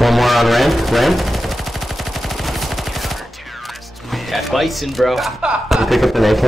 One more on ramp, ramp. Got bison, bro. You pick up an AK.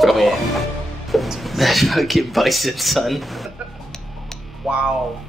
Oh yeah. That fucking bison, son. Wow.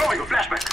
Throwing a flashbang.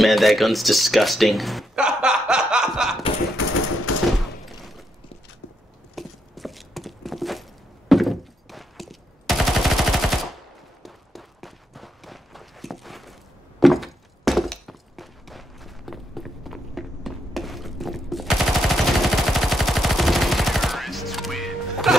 Man, that gun's disgusting.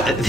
Correct.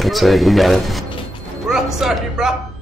That's it, you got it. Bro, sorry, bro.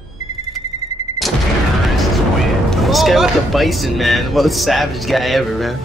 This guy with the oh. bison, man. The most savage guy ever, man.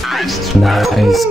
Nice. Remember this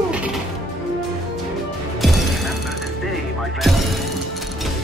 day, my friend.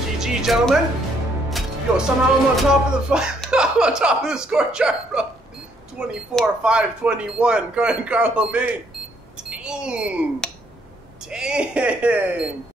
GG, gentlemen. Yo, somehow I'm on top of the I'm on top of the score chart, bro. 24, 5, 21. Car- Karlomagne. Dang. Damn.